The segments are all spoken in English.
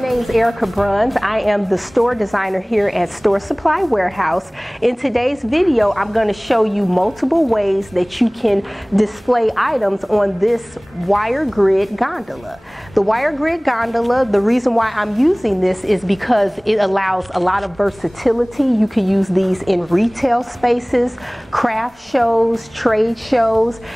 My name is Erica Bruns. I am the store designer here at Store Supply Warehouse. In today's video, I'm going to show you multiple ways that you can display items on this wire grid gondola. The wire grid gondola, the reason why I'm using this is because it allows a lot of versatility. You can use these in retail spaces, craft shows, trade shows,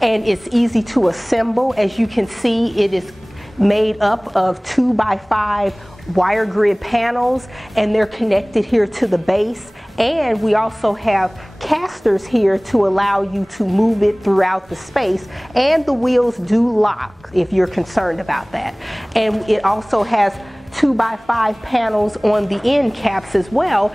and it's easy to assemble. As you can see, it is made up of two by five wire grid panels and they're connected here to the base. And we also have casters here to allow you to move it throughout the space. And the wheels do lock if you're concerned about that. And it also has two by five panels on the end caps as well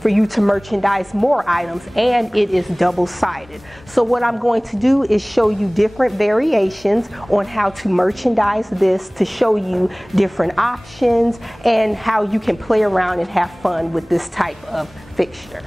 for you to merchandise more items and it is double sided. So what I'm going to do is show you different variations on how to merchandise this to show you different options and how you can play around and have fun with this type of fixture.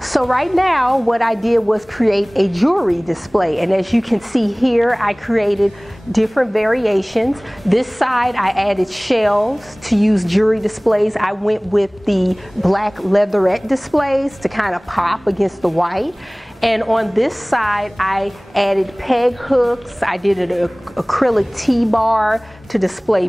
So right now what I did was create a jewelry display and as you can see here I created different variations. This side I added shelves to use jewelry displays. I went with the black leatherette displays to kind of pop against the white. And on this side, I added peg hooks. I did an acrylic T-bar to display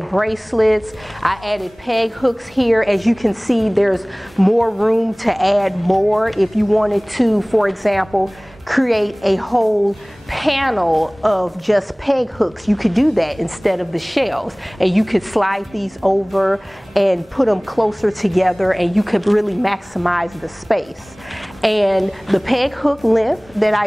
bracelets. I added peg hooks here. As you can see, there's more room to add more if you wanted to, for example, create a whole panel of just peg hooks. You could do that instead of the shells. And you could slide these over and put them closer together and you could really maximize the space. And the peg hook length that I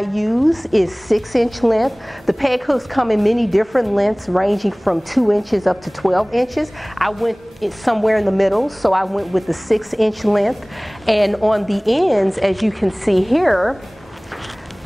use is six inch length. The peg hooks come in many different lengths ranging from two inches up to 12 inches. I went somewhere in the middle, so I went with the six inch length. And on the ends, as you can see here,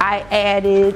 I added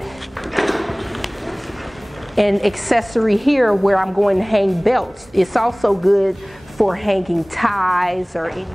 an accessory here where I'm going to hang belts. It's also good for hanging ties or any.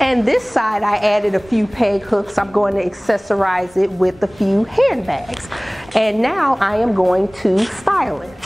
And this side I added a few peg hooks. I'm going to accessorize it with a few handbags. And now I am going to style it.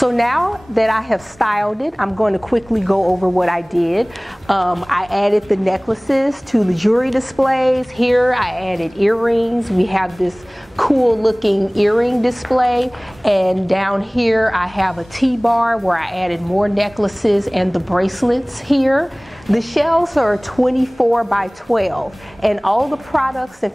So now that I have styled it, I'm going to quickly go over what I did. Um, I added the necklaces to the jewelry displays. Here I added earrings. We have this cool looking earring display. And down here I have a T-bar where I added more necklaces and the bracelets here. The shelves are 24 by 12 and all the products and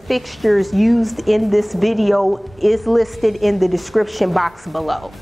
fixtures used in this video is listed in the description box below.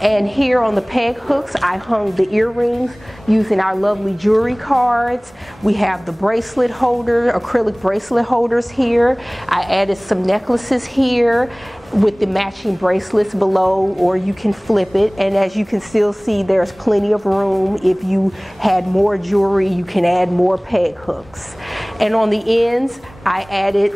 And here on the peg hooks, I hung the earrings using our lovely jewelry cards. We have the bracelet holder, acrylic bracelet holders here. I added some necklaces here with the matching bracelets below or you can flip it and as you can still see there's plenty of room if you had more jewelry you can add more peg hooks and on the ends I added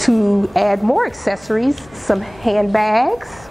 to add more accessories some handbags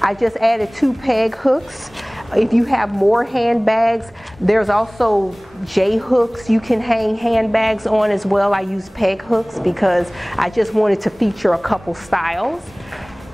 I just added two peg hooks. If you have more handbags, there's also J hooks you can hang handbags on as well. I use peg hooks because I just wanted to feature a couple styles.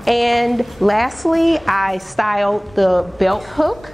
And lastly, I styled the belt hook.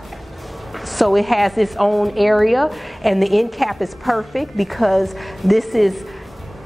So it has its own area and the end cap is perfect because this is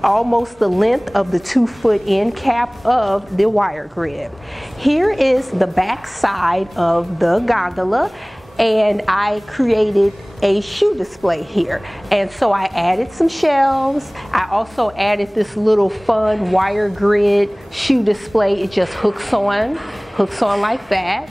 almost the length of the two foot end cap of the wire grid. Here is the back side of the gondola and I created a shoe display here. And so I added some shelves. I also added this little fun wire grid shoe display. It just hooks on, hooks on like that.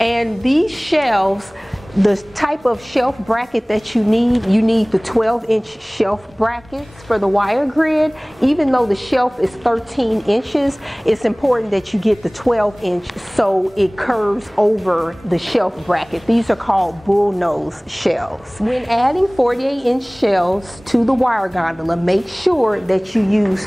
And these shelves the type of shelf bracket that you need, you need the 12 inch shelf brackets for the wire grid. Even though the shelf is 13 inches, it's important that you get the 12 inch so it curves over the shelf bracket. These are called bull nose shelves. When adding 48 inch shelves to the wire gondola, make sure that you use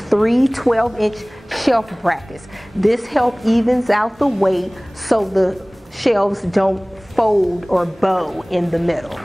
three 12 inch shelf brackets. This help evens out the weight so the shelves don't fold or bow in the middle.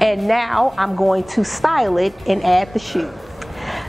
And now I'm going to style it and add the shoe.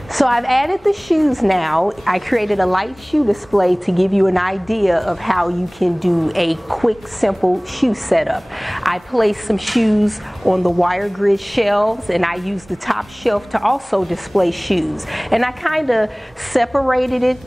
So I've added the shoes now. I created a light shoe display to give you an idea of how you can do a quick, simple shoe setup. I placed some shoes on the wire grid shelves and I used the top shelf to also display shoes. And I kind of separated it,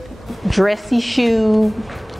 dressy shoe,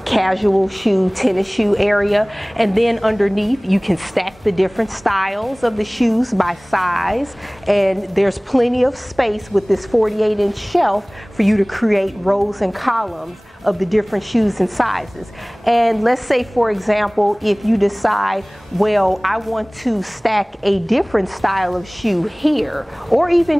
casual shoe, tennis shoe area. And then underneath you can stack the different styles of the shoes by size. And there's plenty of space with this 48 inch shelf for you to create rows and columns of the different shoes and sizes. And let's say, for example, if you decide, well, I want to stack a different style of shoe here or even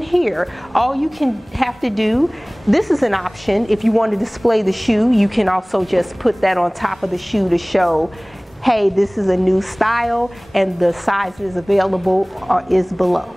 here, all you can have to do, this is an option. If you want to display the shoe, you can also just put that on top of the shoe to show hey, this is a new style and the sizes available are, is below.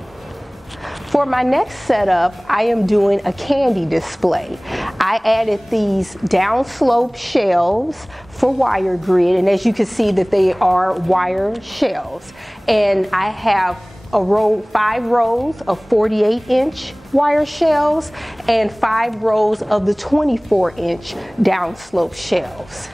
For my next setup, I am doing a candy display. I added these downslope shelves for wire grid, and as you can see that they are wire shelves. And I have a row, five rows of 48 inch wire shelves and five rows of the 24 inch downslope shelves.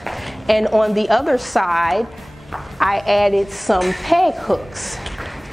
And on the other side, I added some peg hooks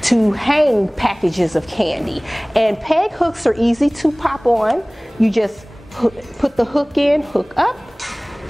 to hang packages of candy. And peg hooks are easy to pop on. You just put the hook in, hook up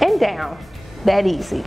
and down. That easy.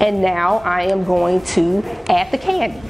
And now I am going to add the candy.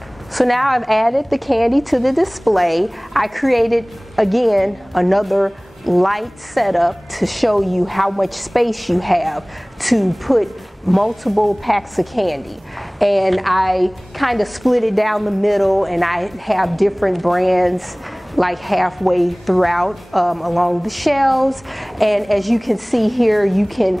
So now I've added the candy to the display. I created, again, another light setup to show you how much space you have to put multiple packs of candy. And I kind of split it down the middle and I have different brands like halfway throughout um, along the shelves. And as you can see here, you can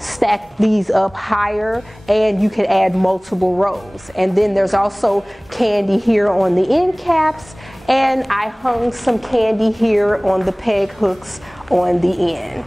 stack these up higher and you can add multiple rows. And then there's also candy here on the end caps and I hung some candy here on the peg hooks on the end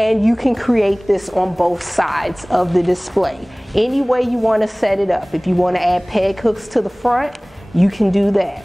and you can create this on both sides of the display. Any way you want to set it up. If you want to add peg hooks to the front, you can do that.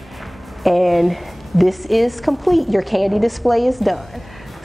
And this is complete. Your candy display is done.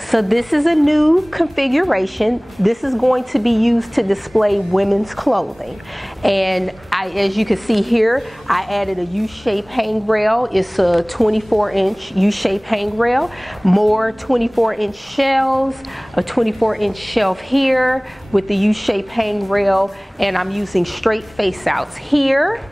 So this is a new configuration. This is going to be used to display women's clothing. And I, as you can see here, I added a U-shaped hang rail. It's a 24 inch U-shaped hang rail. More 24 inch shelves, a 24 inch shelf here with the U-shaped hang rail. And I'm using straight face outs here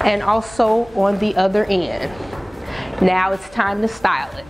and also on the other end. Now it's time to style it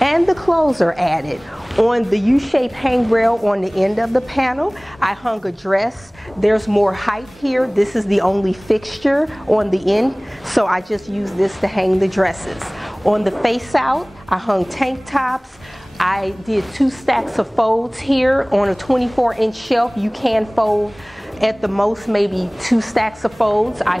and the clothes are added. On the U-shaped hang rail on the end of the panel, I hung a dress. There's more height here. This is the only fixture on the end, so I just use this to hang the dresses. On the face out, I hung tank tops. I did two stacks of folds here on a 24 inch shelf. You can fold at the most maybe two stacks of folds. I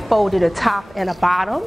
folded a top and a bottom.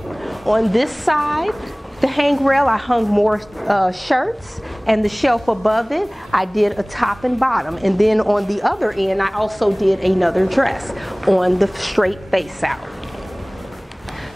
On this side, the hang rail, I hung more uh, shirts, and the shelf above it, I did a top and bottom. And then on the other end, I also did another dress on the straight face out.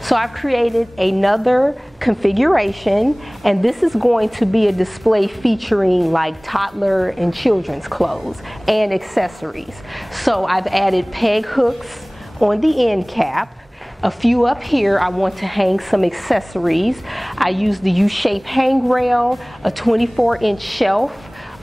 So I've created another configuration and this is going to be a display featuring like toddler and children's clothes and accessories. So I've added peg hooks on the end cap a few up here I want to hang some accessories. I use the U-shaped hang rail, a 24 inch shelf,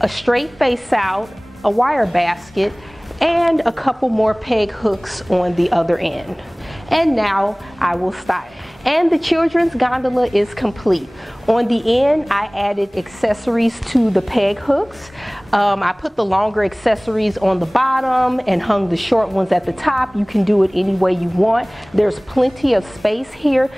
a straight face out, a wire basket, and a couple more peg hooks on the other end. And now I will style. And the children's gondola is complete. On the end, I added accessories to the peg hooks. Um, I put the longer accessories on the bottom and hung the short ones at the top. You can do it any way you want. There's plenty of space here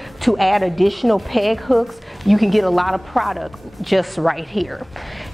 to add additional peg hooks. You can get a lot of product just right here.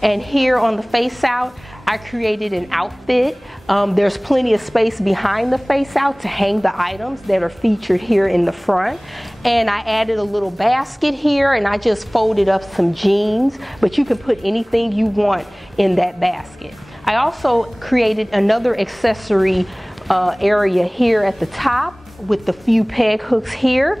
And here on the face out, I created an outfit. Um, there's plenty of space behind the face out to hang the items that are featured here in the front. And I added a little basket here and I just folded up some jeans, but you can put anything you want in that basket. I also created another accessory uh, area here at the top with the few peg hooks here.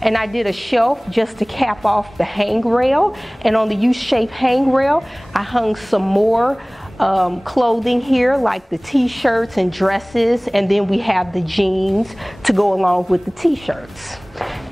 And I did a shelf just to cap off the hangrail. And on the U-shaped hangrail I hung some more um, clothing here like the t-shirts and dresses. And then we have the jeans to go along with the t-shirts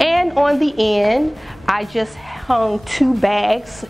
and on the end I just hung two bags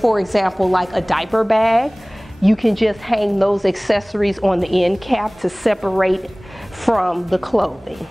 for example like a diaper bag you can just hang those accessories on the end cap to separate from the clothing.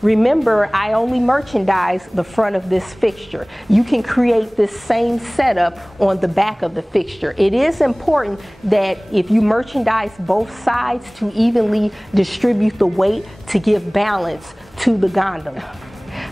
Remember, I only merchandise the front of this fixture. You can create this same setup on the back of the fixture. It is important that if you merchandise both sides to evenly distribute the weight to give balance to the gondola.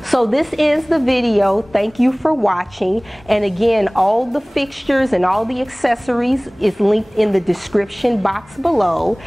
So this is the video. Thank you for watching. And again, all the fixtures and all the accessories is linked in the description box below.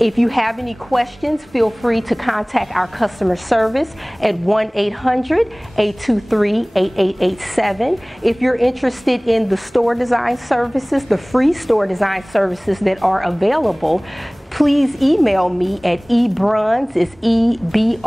If you have any questions, feel free to contact our customer service at 1-800-823-8887. If you're interested in the store design services, the free store design services that are available, please email me at ebruns, it's E-B-R-U-N-S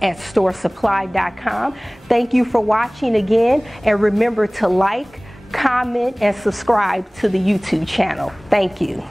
at storesupply.com. Thank you for watching again, and remember to like, comment, and subscribe to the YouTube channel. Thank you.